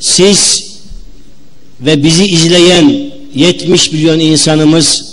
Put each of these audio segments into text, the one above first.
siz ve bizi izleyen 70 milyon insanımız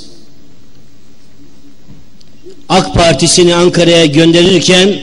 AK Partisi'ni Ankara'ya gönderirken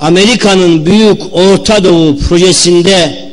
Amerika'nın Büyük Orta Doğu projesinde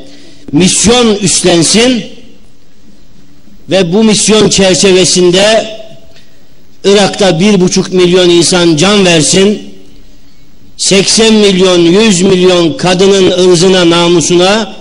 misyon üstlensin ve bu misyon çerçevesinde Irak'ta bir buçuk milyon insan can versin 80 milyon 100 milyon kadının ırzına namusuna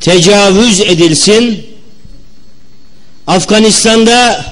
tecavüz edilsin. Afganistan'da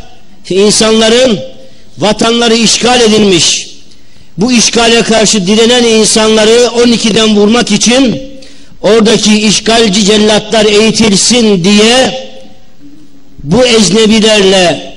insanların vatanları işgal edilmiş. Bu işgale karşı direnen insanları 12'den vurmak için oradaki işgalci cellatlar eğitilsin diye bu ecnebilerle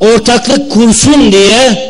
ortaklık kursun diye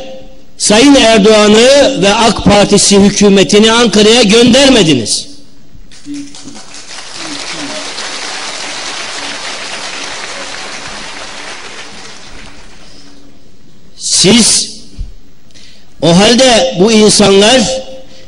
Sayın Erdoğan'ı ve AK Partisi hükümetini Ankara'ya göndermediniz. Siz o halde bu insanlar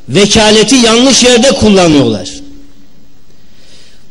vekaleti yanlış yerde kullanıyorlar.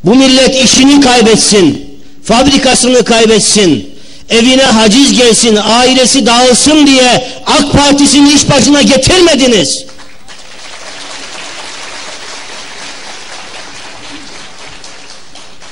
Bu millet işini kaybetsin, fabrikasını kaybetsin, evine haciz gelsin, ailesi dağılsın diye AK Partisi'ni iş başına getirmediniz.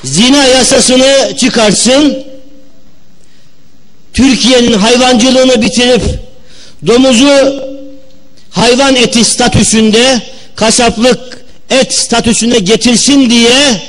Zina yasasını çıkarsın, Türkiye'nin hayvancılığını bitirip domuzu hayvan eti statüsünde kasaplık et statüsüne getirsin diye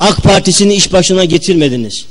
AK Partisi'ni iş başına getirmediniz.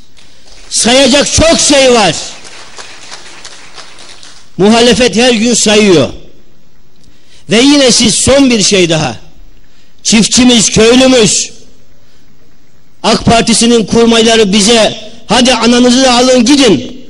Sayacak çok şey var. Muhalefet her gün sayıyor. Ve yine siz son bir şey daha. Çiftçimiz, köylümüz, AK Partisi'nin kurmayları bize hadi ananızı da alın gidin.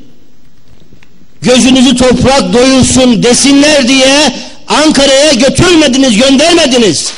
Gözünüzü toprak doyursun desinler diye Ankara'ya götürmediniz, göndermediniz.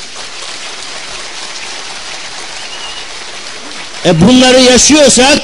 E bunları yaşıyorsak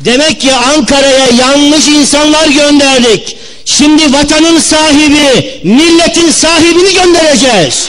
demek ki Ankara'ya yanlış insanlar gönderdik. Şimdi vatanın sahibi, milletin sahibini göndereceğiz.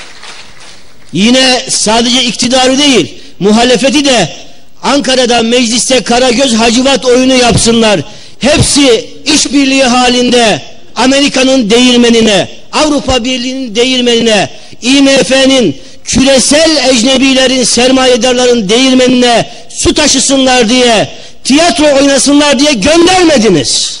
Yine sadece iktidarı değil, muhalefeti de Ankara'da mecliste Karagöz Hacivat oyunu yapsınlar. Hepsi işbirliği halinde Amerika'nın değirmenine, Avrupa Birliği'nin değirmenine, IMF'nin küresel ecnebilerin, sermayedarların değirmenine su taşısınlar diye, tiyatro oynasınlar diye göndermediniz.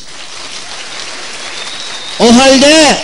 O halde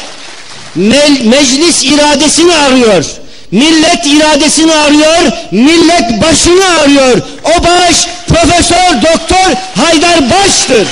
me meclis iradesini arıyor. Millet iradesini arıyor, millet başını arıyor. O baş Profesör Doktor Haydar Baş'tır.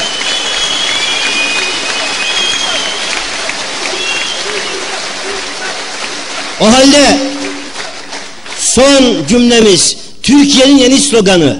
O halde son cümlemiz Türkiye'nin yeni sloganı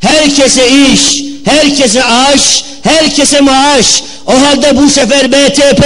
herkese iş, herkese aş, herkese maaş. O halde bu sefer BTP,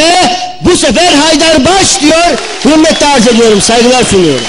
bu sefer Haydarbaş diyor. Hürmetle arz ediyorum, saygılar sunuyorum.